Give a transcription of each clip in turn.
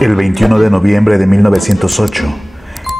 El 21 de noviembre de 1908,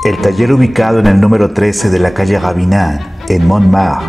el taller ubicado en el número 13 de la calle Ravinat, en Montmartre,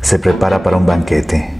se prepara para un banquete.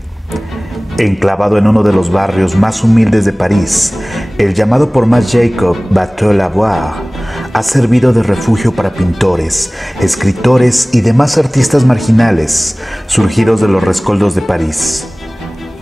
Enclavado en uno de los barrios más humildes de París, el llamado por más Jacob Bateau Lavoir ha servido de refugio para pintores, escritores y demás artistas marginales surgidos de los rescoldos de París.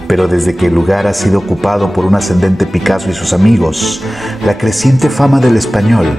Pero desde que el lugar ha sido ocupado por un ascendente Picasso y sus amigos, la creciente fama del español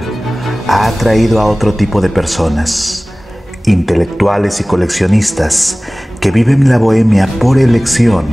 ha atraído a otro tipo de personas, intelectuales y coleccionistas que viven la bohemia por elección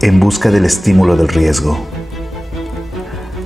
en busca del estímulo del riesgo.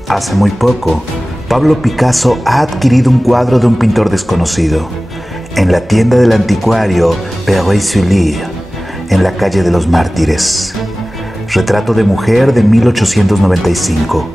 Hace muy poco, Pablo Picasso ha adquirido un cuadro de un pintor desconocido en la tienda del anticuario Sulir, en la calle de los Mártires. Retrato de mujer de 1895.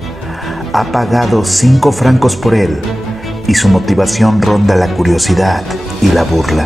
Ha pagado 5 francos por él y su motivación ronda la curiosidad y la burla.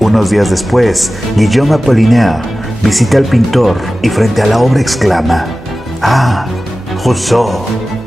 Unos días después, Guillaume Apollinaire visita al pintor y frente a la obra exclama, ¡Ah, Rousseau!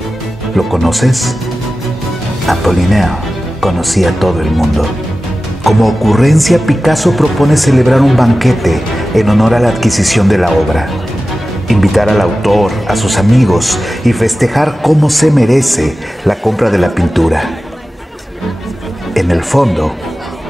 ¿Lo conoces? Apollinaire conocía todo el mundo. Como ocurrencia, Picasso propone celebrar un banquete en honor a la adquisición de la obra, invitar al autor, a sus amigos y festejar como se merece la compra de la pintura. En el fondo,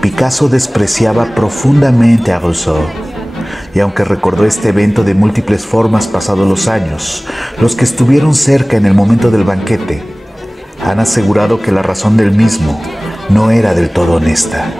Picasso despreciaba profundamente a Rousseau. Y aunque recordó este evento de múltiples formas pasados los años, los que estuvieron cerca en el momento del banquete han asegurado que la razón del mismo no era del todo honesta.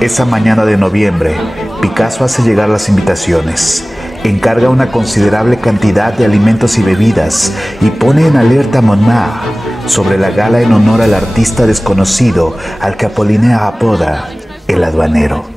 Esa mañana de noviembre, Picasso hace llegar las invitaciones, encarga una considerable cantidad de alimentos y bebidas y pone en alerta a Montmartre sobre la gala en honor al artista desconocido al que Apollinaire apoda el aduanero.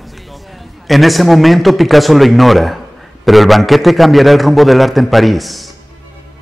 En ese momento Picasso lo ignora, pero el banquete cambiará el rumbo del arte en París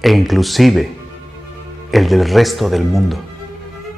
e inclusive el del resto del mundo.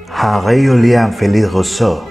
Henri Julien Félix Rousseau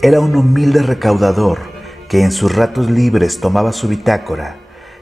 era un humilde recaudador que en sus ratos libres tomaba su bitácora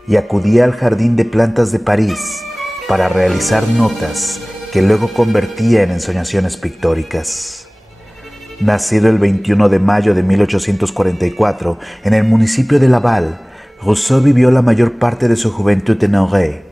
y acudía al jardín de plantas de París para realizar notas que luego convertía en ensoñaciones pictóricas. Nacido el 21 de mayo de 1844 en el municipio de Laval, Rousseau vivió la mayor parte de su juventud en Auray,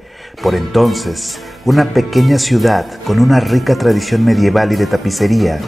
por entonces una pequeña ciudad con una rica tradición medieval y de tapicería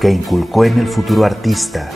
que inculcó en el futuro artista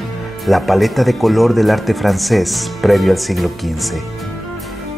la paleta de color del arte francés previo al siglo XV.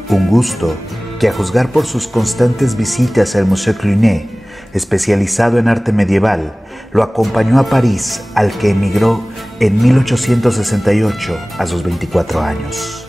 Un gusto que a juzgar por sus constantes visitas al Musée Cluny, especializado en arte medieval, lo acompañó a París, al que emigró en 1868 a sus 24 años.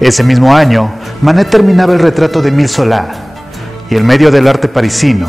Ese mismo año, Manet terminaba el retrato de Mille Solá, y el medio del arte parisino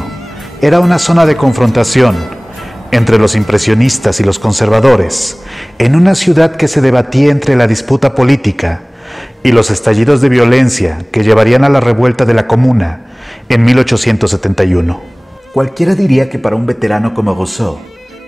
era una zona de confrontación entre los impresionistas y los conservadores, en una ciudad que se debatía entre la disputa política y los estallidos de violencia que llevarían a la revuelta de la Comuna en 1871. Cualquiera diría que para un veterano como Rousseau,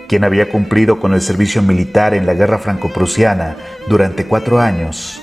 quien había cumplido con el servicio militar en la guerra franco-prusiana durante cuatro años,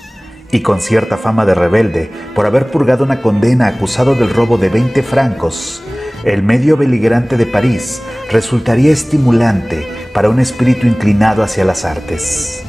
y con cierta fama de rebelde por haber purgado una condena acusado del robo de 20 francos, el medio beligerante de París resultaría estimulante para un espíritu inclinado hacia las artes.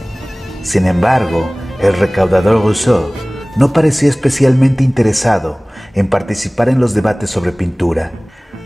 Sin embargo, el recaudador Rousseau no parecía especialmente interesado en participar en los debates sobre pintura.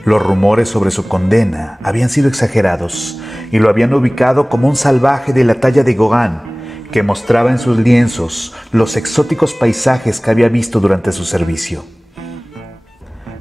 Los rumores sobre su condena habían sido exagerados y lo habían ubicado como un salvaje de la talla de Gauguin que mostraba en sus lienzos los exóticos paisajes que había visto durante su servicio.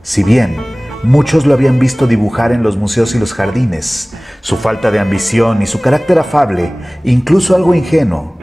Si bien Muchos lo habían visto dibujar en los museos y los jardines. Su falta de ambición y su carácter afable, incluso algo ingenuo,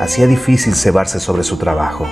hacía difícil cebarse sobre su trabajo.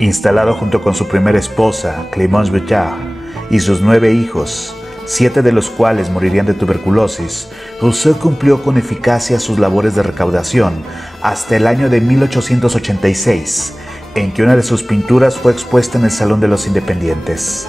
Instalado junto con su primera esposa, Clémence Butard, y sus nueve hijos, siete de los cuales morirían de tuberculosis, Rousseau cumplió con eficacia sus labores de recaudación hasta el año de 1886, en que una de sus pinturas fue expuesta en el Salón de los Independientes.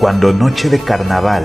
Cuando Noche de Carnaval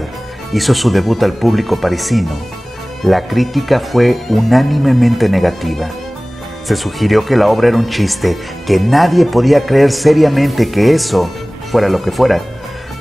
hizo su debut al público parisino, la crítica fue unánimemente negativa. Se sugirió que la obra era un chiste, que nadie podía creer seriamente que eso, fuera lo que fuera,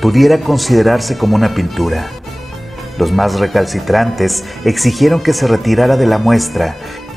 pudiera considerarse como una pintura. Los más recalcitrantes exigieron que se retirara de la muestra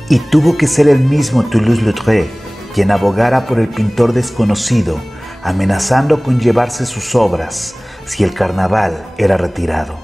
y tuvo que ser el mismo Toulouse-Lautrec quien abogara por el pintor desconocido, amenazando con llevarse sus obras si el carnaval era retirado.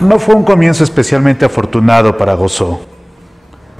No fue un comienzo especialmente afortunado para Rousseau,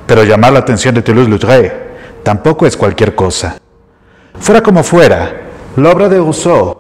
pero llamar la atención de Toulouse-Lautrec tampoco es cualquier cosa. Fuera como fuera, la obra de Rousseau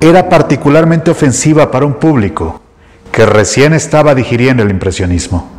era particularmente ofensiva para un público que recién estaba digiriendo el impresionismo.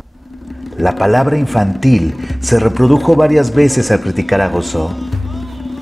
La palabra infantil se reprodujo varias veces al criticar a Rousseau.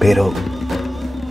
Pero,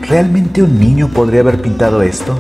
¿realmente un niño podría haber pintado esto?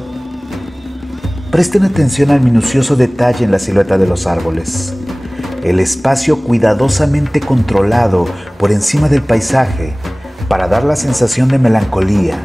Presten atención al minucioso detalle en la silueta de los árboles. El espacio cuidadosamente controlado por encima del paisaje para dar la sensación de melancolía,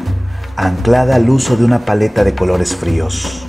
anclada al uso de una paleta de colores fríos.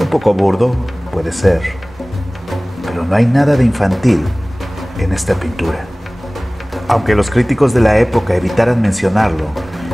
Un poco burdo, puede ser, pero no hay nada de infantil en esta pintura. Aunque los críticos de la época evitaran mencionarlo,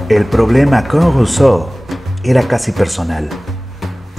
el problema con Rousseau era casi personal.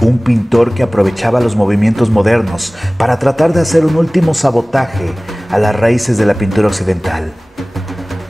Un pintor que aprovechaba los movimientos modernos para tratar de hacer un último sabotaje a las raíces de la pintura occidental.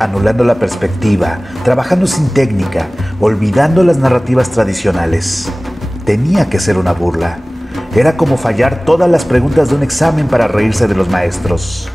Anulando la perspectiva, trabajando sin técnica, olvidando las narrativas tradicionales. Tenía que ser una burla. Era como fallar todas las preguntas de un examen para reírse de los maestros.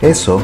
Eso,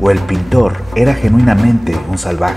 o el pintor era genuinamente un salvaje.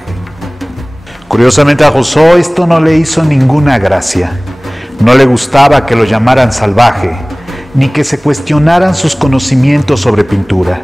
Curiosamente a Rousseau esto no le hizo ninguna gracia. No le gustaba que lo llamaran salvaje, ni que se cuestionaran sus conocimientos sobre pintura.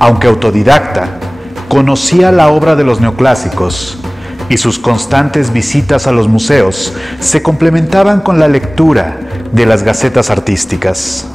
Aunque autodidacta, conocía la obra de los neoclásicos y sus constantes visitas a los museos se complementaban con la lectura de las gacetas artísticas.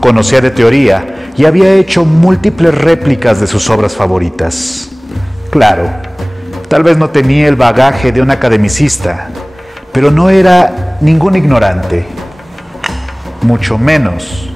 Conocía de teoría y había hecho múltiples réplicas de sus obras favoritas. Claro, tal vez no tenía el bagaje de un academicista, pero no era ningún ignorante, mucho menos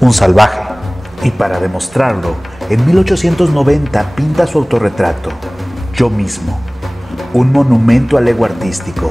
un salvaje. Y para demostrarlo, en 1890 pinta su autorretrato, yo mismo, un monumento al ego artístico,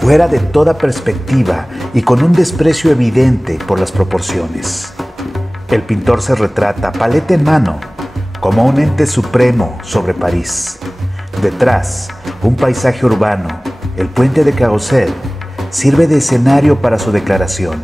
fuera de toda perspectiva y con un desprecio evidente por las proporciones. El pintor se retrata, paleta en mano, como un ente supremo sobre París. Detrás, un paisaje urbano, el puente de Carrousel, sirve de escenario para su declaración.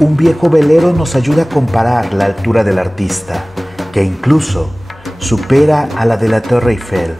Un viejo velero nos ayuda a comparar la altura del artista, que incluso supera a la de la Torre Eiffel,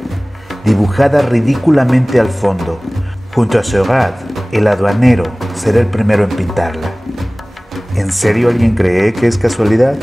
dibujada ridículamente al fondo, Junto a Seurat, el aduanero será el primero en pintarla. ¿En serio alguien cree que es casualidad?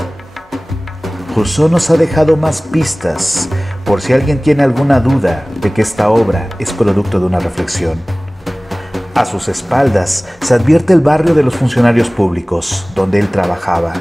Rousseau nos ha dejado más pistas por si alguien tiene alguna duda de que esta obra es producto de una reflexión. A sus espaldas se advierte el barrio de los funcionarios públicos, donde él trabajaba.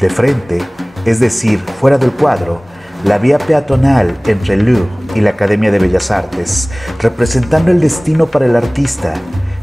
De frente, es decir, fuera del cuadro, la vía peatonal entre Louvre y la Academia de Bellas Artes, representando el destino para el artista,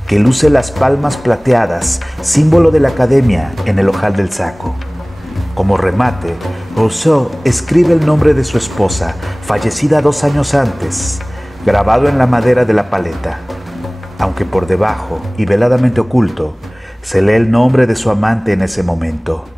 que luce las palmas plateadas, símbolo de la Academia, en el ojal del saco. Como remate, Rousseau escribe el nombre de su esposa, fallecida dos años antes, grabado en la madera de la paleta, aunque por debajo y veladamente oculto, se lee el nombre de su amante en ese momento.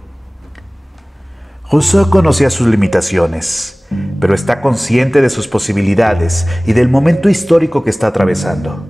Rousseau conocía sus limitaciones, pero está consciente de sus posibilidades y del momento histórico que está atravesando.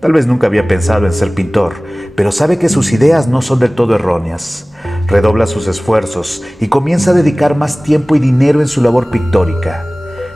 Tal vez nunca había pensado en ser pintor, pero sabe que sus ideas no son del todo erróneas. Redobla sus esfuerzos y comienza a dedicar más tiempo y dinero en su labor pictórica.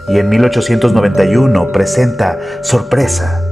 Y en 1891 presenta, sorpresa,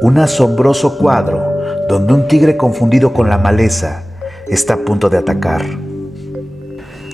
un asombroso cuadro donde un tigre confundido con la maleza está a punto de atacar.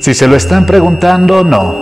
Si se lo están preguntando, no.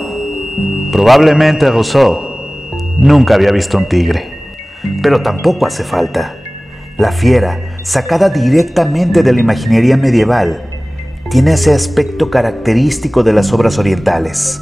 Probablemente Rousseau nunca había visto un tigre. Pero tampoco hace falta. La fiera, sacada directamente de la imaginería medieval, tiene ese aspecto característico de las obras orientales.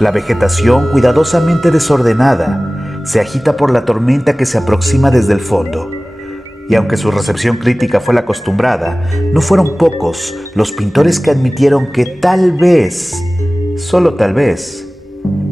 La vegetación, cuidadosamente desordenada, se agita por la tormenta que se aproxima desde el fondo y aunque su recepción crítica fue la acostumbrada, no fueron pocos los pintores que admitieron que tal vez, solo tal vez,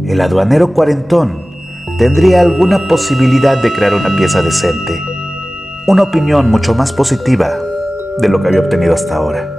el aduanero cuarentón tendría alguna posibilidad de crear una pieza decente. Una opinión mucho más positiva de lo que había obtenido hasta ahora.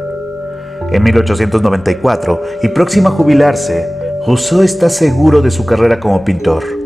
En 1894, y próximo a jubilarse, Rousseau está seguro de su carrera como pintor.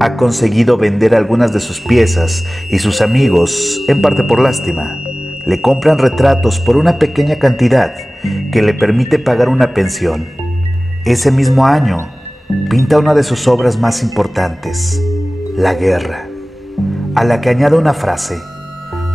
Ha conseguido vender algunas de sus piezas y sus amigos, en parte por lástima, le compran retratos por una pequeña cantidad que le permite pagar una pensión. Ese mismo año, pinta una de sus obras más importantes, La Guerra, a la que añade una frase,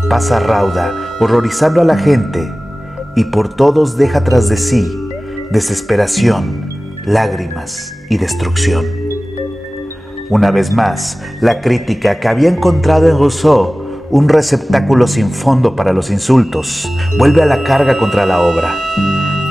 pasa rauda, horrorizando a la gente, y por todos deja tras de sí desesperación, lágrimas y destrucción. Una vez más, la crítica que había encontrado en Rousseau un receptáculo sin fondo para los insultos, vuelve a la carga contra la obra.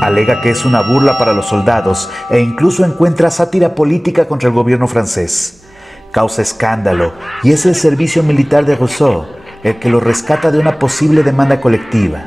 Alega que es una burla para los soldados e incluso encuentra sátira política contra el gobierno francés. Causa escándalo y es el servicio militar de Rousseau el que lo rescata de una posible demanda colectiva.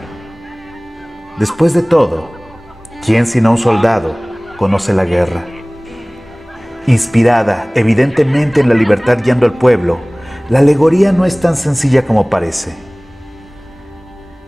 Después de todo, ¿quién sino un soldado conoce la guerra? Inspirada evidentemente en la libertad guiando al pueblo, la alegoría no es tan sencilla como parece.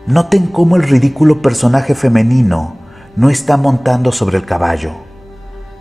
Noten cómo el ridículo personaje femenino no está montando sobre el caballo,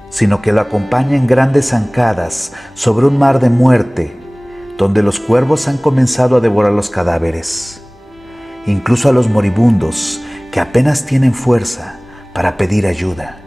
sino que lo acompaña en grandes zancadas sobre un mar de muerte, donde los cuervos han comenzado a devorar los cadáveres, incluso a los moribundos que apenas tienen fuerza para pedir ayuda.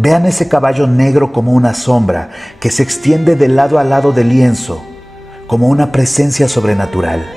Vean ese caballo negro como una sombra que se extiende de lado a lado del lienzo, como una presencia sobrenatural.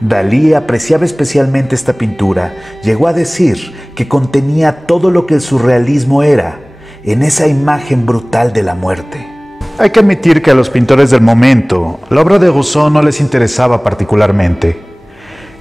Dalí apreciaba especialmente esta pintura. Llegó a decir que contenía todo lo que el surrealismo era en esa imagen brutal de la muerte. Hay que admitir que a los pintores del momento la obra de Rousseau no les interesaba particularmente.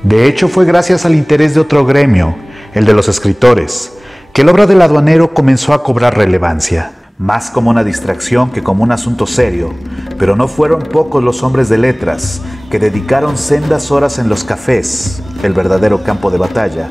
De hecho, fue gracias al interés de otro gremio, el de los escritores, que la obra del aduanero comenzó a cobrar relevancia más como una distracción que como un asunto serio, pero no fueron pocos los hombres de letras que dedicaron sendas horas en los cafés, el verdadero campo de batalla,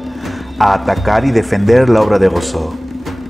a atacar y defender la obra de Rousseau.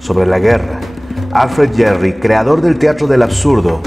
Sobre la guerra, Alfred Jerry, creador del teatro del absurdo,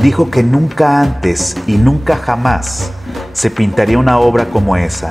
dijo que nunca antes y nunca jamás se pintaría una obra como esa,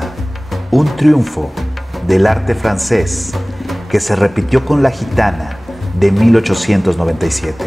un triunfo del arte francés que se repitió con la gitana de 1897.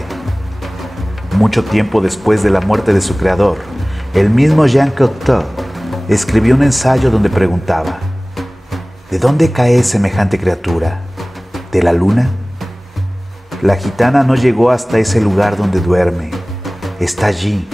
Mucho tiempo después de la muerte de su creador, el mismo Jean Cocteau escribió un ensayo donde preguntaba, ¿de dónde cae semejante criatura? ¿De la luna? La gitana no llegó hasta ese lugar donde duerme. Está allí,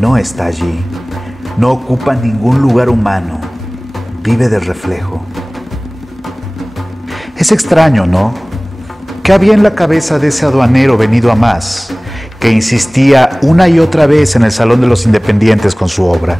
no está allí. No ocupa ningún lugar humano. Vive del reflejo. Es extraño, ¿no? ¿Qué había en la cabeza de ese aduanero venido a más, que insistía una y otra vez en el Salón de los Independientes con su obra?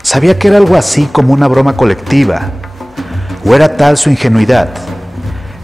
Sabía que era algo así como una broma colectiva, o era tal su ingenuidad,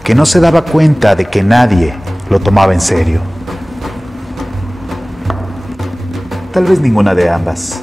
que no se daba cuenta de que nadie lo tomaba en serio. Tal vez ninguna de ambas.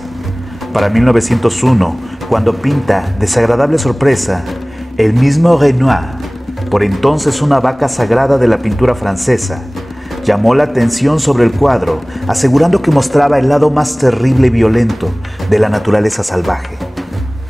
Para 1901, cuando pinta Desagradable Sorpresa, el mismo Renoir por entonces una vaca sagrada de la pintura francesa, llamó la atención sobre el cuadro, asegurando que mostraba el lado más terrible y violento de la naturaleza salvaje.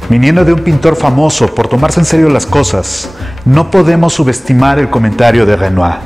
Viniendo de un pintor famoso por tomarse en serio las cosas, no podemos subestimar el comentario de Renoir.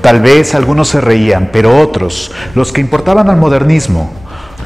Tal vez algunos se reían, pero otros, los que importaban al modernismo,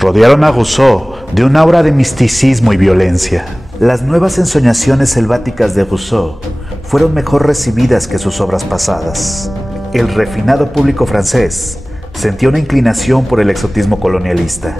rodearon a Rousseau de un aura de misticismo y violencia. Las nuevas ensoñaciones selváticas de Rousseau fueron mejor recibidas que sus obras pasadas. El refinado público francés sentía una inclinación por el exotismo colonialista.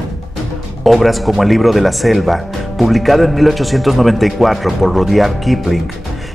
Obras como El libro de la selva, publicado en 1894 por Rudyard Kipling,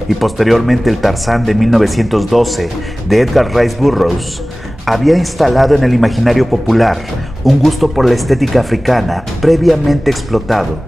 y posteriormente El Tarzán de 1912 de Edgar Rice Burroughs, había instalado en el imaginario popular un gusto por la estética africana previamente explotado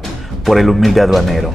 por el humilde aduanero,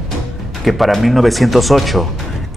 que para 1908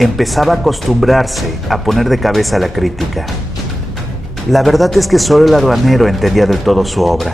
empezaba a acostumbrarse a poner de cabeza la crítica. La verdad es que solo el aduanero entendía del todo su obra.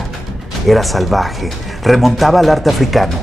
Era salvaje, remontaba al arte africano,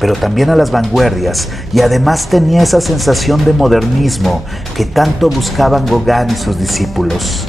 pero también a las vanguardias y además tenía esa sensación de modernismo que tanto buscaban Gauguin y sus discípulos.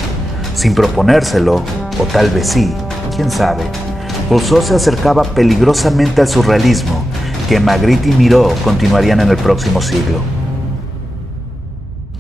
sin proponérselo, o tal vez sí, quién sabe, Rousseau se acercaba peligrosamente al surrealismo que Magritte y Miró continuarían en el próximo siglo.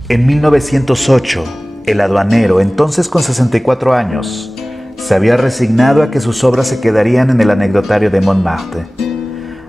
En 1908, el aduanero, entonces con 64 años, se había resignado a que sus obras se quedarían en el anecdotario de Montmartre.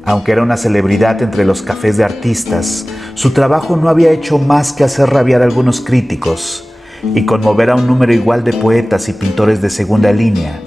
Aunque era una celebridad entre los cafés de artistas, su trabajo no había hecho más que hacer rabiar a algunos críticos y conmover a un número igual de poetas y pintores de segunda línea,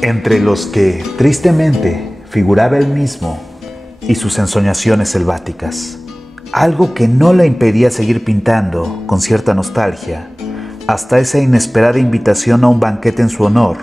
entre los que, tristemente, figuraba él mismo y sus ensoñaciones selváticas. Algo que no le impedía seguir pintando con cierta nostalgia, hasta esa inesperada invitación a un banquete en su honor,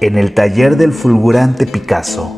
en el taller del fulgurante Picasso,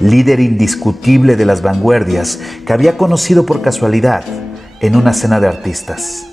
líder indiscutible de las vanguardias que había conocido por casualidad en una cena de artistas.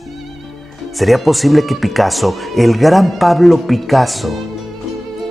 ¿Sería posible que Picasso, el gran Pablo Picasso,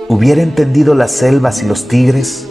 hubiera entendido las selvas y los tigres?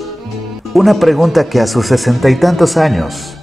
Una pregunta que a sus sesenta y tantos años,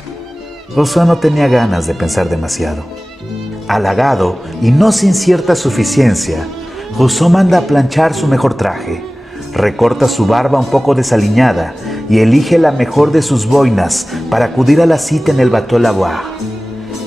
Rousseau no tenía ganas de pensar demasiado. Halagado y no sin cierta suficiencia, Rousseau manda a planchar su mejor traje, recorta su barba un poco desaliñada y elige la mejor de sus boinas para acudir a la cita en el Bateau Lavoir,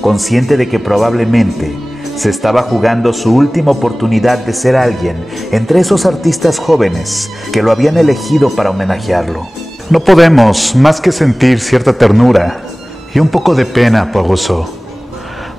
consciente de que probablemente se estaba jugando su última oportunidad de ser alguien entre esos artistas jóvenes que lo habían elegido para homenajearlo. No podemos más que sentir cierta ternura y un poco de pena por Rousseau.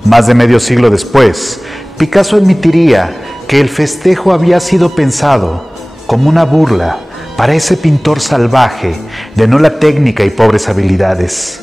Más de medio siglo después, Picasso admitiría que el festejo había sido pensado como una burla para ese pintor salvaje de nula técnica y pobres habilidades.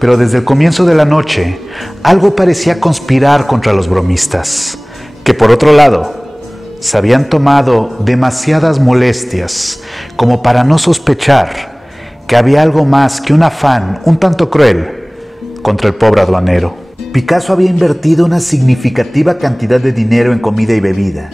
Pero desde el comienzo de la noche, algo parecía conspirar contra los bromistas, que por otro lado, se habían tomado demasiadas molestias como para no sospechar que había algo más que un afán un tanto cruel contra el pobre aduanero. Picasso había invertido una significativa cantidad de dinero en comida y bebida.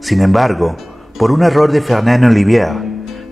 Sin embargo, por un error de Fernand Olivier,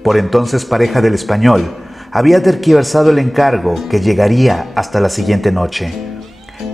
por entonces pareja del español, había terquiversado el encargo que llegaría hasta la siguiente noche,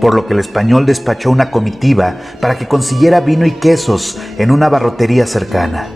por lo que el español despachó una comitiva para que consiguiera vino y quesos en una barrotería cercana.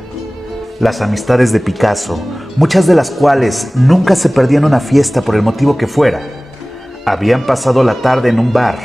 Las amistades de Picasso, muchas de las cuales nunca se perdían una fiesta por el motivo que fuera, habían pasado la tarde en un bar,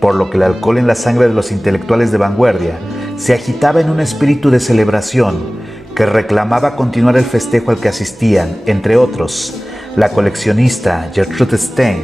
por lo que el alcohol en la sangre de los intelectuales de vanguardia se agitaba en un espíritu de celebración que reclamaba continuar el festejo al que asistían, entre otros, la coleccionista Gertrude Stein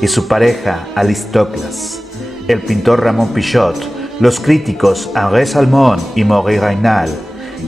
y su pareja Alice Douglas, el pintor Ramón Pichot, los críticos Henri Salmon y Maurice Raynal,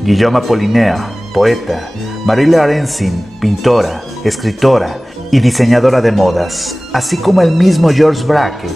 Guillaume Apollinaire, poeta, Marie Arenzin, pintora, escritora y diseñadora de modas, así como el mismo George Braque,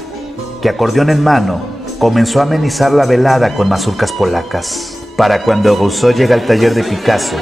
que acordeón en mano comenzó a amenizar la velada con mazurcas polacas. Para cuando Rousseau llega al taller de Picasso,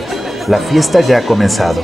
la fiesta ya ha comenzado.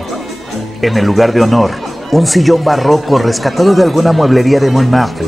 En el lugar de honor, un sillón barroco rescatado de alguna mueblería de Montmartre,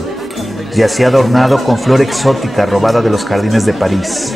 yacía adornado con flor exótica robada de los jardines de París,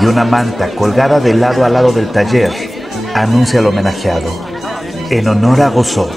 y una manta colgada de lado a lado del taller anuncia al homenajeado. En honor a Rousseau,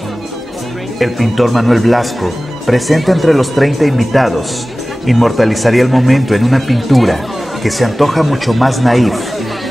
el pintor Manuel Blasco, presente entre los 30 invitados, inmortalizaría el momento en una pintura que se antoja mucho más naif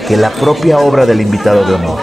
que la propia obra del invitado de honor,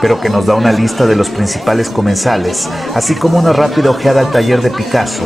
pero que nos da una lista de los principales comensales, así como una rápida ojeada al taller de Picasso,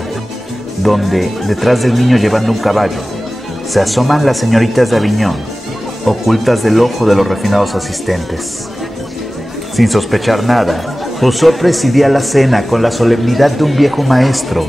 donde, detrás del niño llevando un caballo, se asoman las señoritas de Aviñón, ocultas del ojo de los refinados asistentes. Sin sospechar nada, Rousseau presidía la cena con la solemnidad de un viejo maestro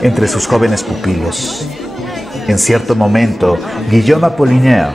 entre sus jóvenes pupilos. En cierto momento, Guillaume Apollinaire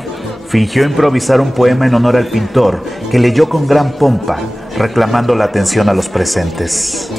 fingió improvisar un poema en honor al pintor, que leyó con gran pompa, reclamando la atención a los presentes.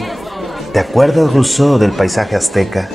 ¿Te acuerdas, Rousseau, del paisaje azteca?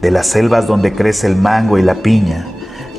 De las selvas donde crece el mango y la piña,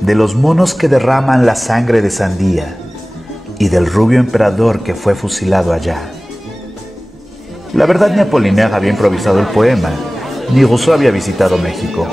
de los monos que derraman la sangre de sandía y del rubio emperador que fue fusilado allá. La verdad ni Apollinaire había improvisado el poema, ni Rousseau había visitado México,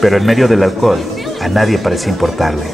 pero en medio del alcohol a nadie parecía importarle.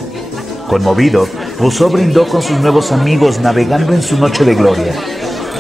Conmovido, Rousseau brindó con sus nuevos amigos navegando en su noche de gloria.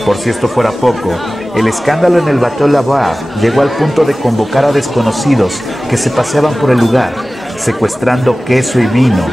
Por si esto fuera poco, el escándalo en el Bateau Lavoir llegó al punto de convocar a desconocidos que se paseaban por el lugar secuestrando queso y vino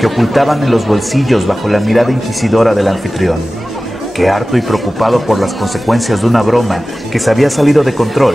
que ocultaban en los bolsillos bajo la mirada inquisidora del anfitrión, que harto y preocupado por las consecuencias de una broma que se había salido de control,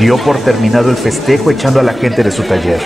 dio por terminado el festejo echando a la gente de su taller.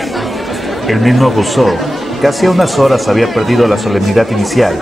El mismo Rousseau, que hacía unas horas había perdido la solemnidad inicial,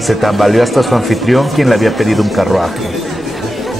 se tambaleó hasta su anfitrión quien le había pedido un carruaje.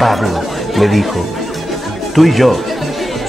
Pablo, le dijo, tú y yo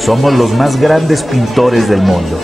somos los más grandes pintores del mundo.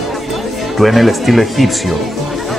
Tú en el estilo egipcio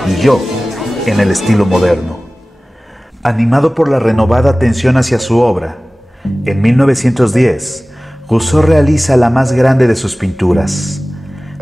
y yo en el estilo moderno. Animado por la renovada atención hacia su obra, en 1910, Rousseau realiza la más grande de sus pinturas,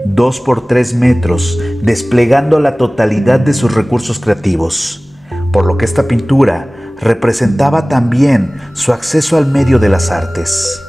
dos por tres metros, desplegando la totalidad de sus recursos creativos, por lo que esta pintura representaba también su acceso al medio de las artes.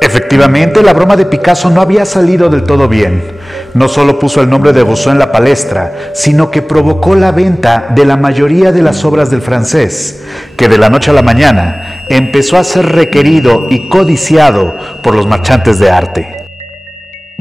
Efectivamente, la broma de Picasso no había salido del todo bien. No solo puso el nombre de Rousseau en la palestra, sino que provocó la venta de la mayoría de las obras del francés, que de la noche a la mañana empezó a ser requerido y codiciado por los marchantes de arte.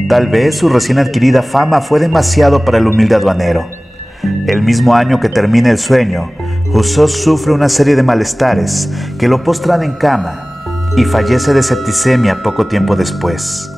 Tal vez su recién adquirida fama fue demasiado para el humilde aduanero. El mismo año que termina el sueño, Rousseau sufre una serie de malestares que lo postran en cama y fallece de septicemia poco tiempo después.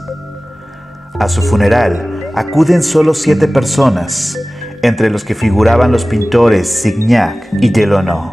A su funeral acuden solo siete personas, entre los que figuraban los pintores Signac y Delaunay,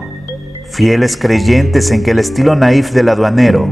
fieles creyentes en que el estilo naif del aduanero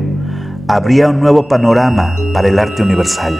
abría un nuevo panorama para el arte universal.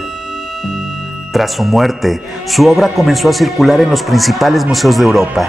Tras su muerte, su obra comenzó a circular en los principales museos de Europa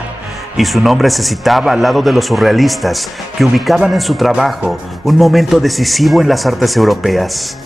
y su nombre se citaba al lado de los surrealistas que ubicaban en su trabajo un momento decisivo en las artes europeas.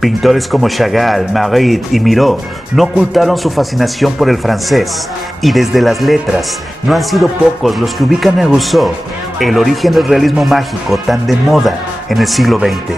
Pintores como Chagall, Magritte y Miró no ocultaron su fascinación por el francés y desde las letras no han sido pocos los que ubican en Rousseau el origen del realismo mágico tan de moda en el siglo XX.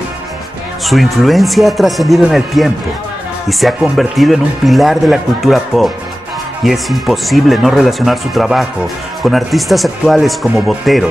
Su influencia ha trascendido en el tiempo y se ha convertido en un pilar de la cultura pop. Y es imposible no relacionar su trabajo con artistas actuales como Botero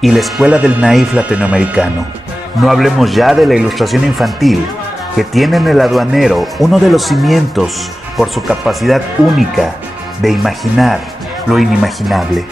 y la escuela del naif latinoamericano. No hablemos ya de la ilustración infantil, que tiene en el aduanero uno de los cimientos por su capacidad única de imaginar lo inimaginable.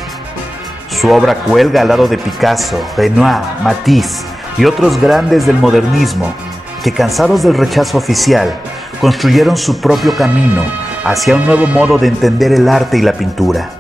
Su obra cuelga al lado de Picasso, Renoir, Matisse y otros grandes del modernismo que cansados del rechazo oficial construyeron su propio camino hacia un nuevo modo de entender el arte y la pintura.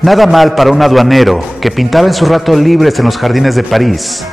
Nada mal para un aduanero que pintaba en sus ratos libres en los jardines de París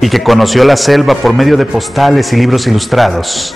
y que conoció la selva por medio de postales y libros ilustrados,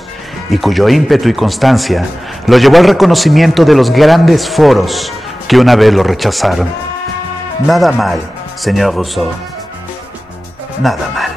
y cuyo ímpetu y constancia lo llevó al reconocimiento de los grandes foros que una vez lo rechazaron. Nada mal, señor Rousseau. Nada mal.